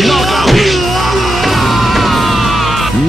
Knockout!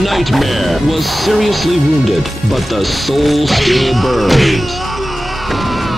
Nightmare was seriously wounded, but the soul still burns.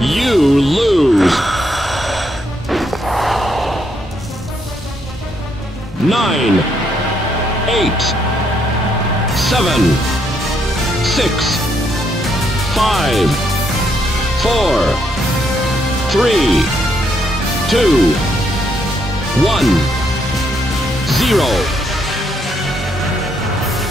You lose! Nine, eight, seven, six, five, four, three, two, one.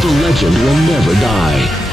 The legend will never die.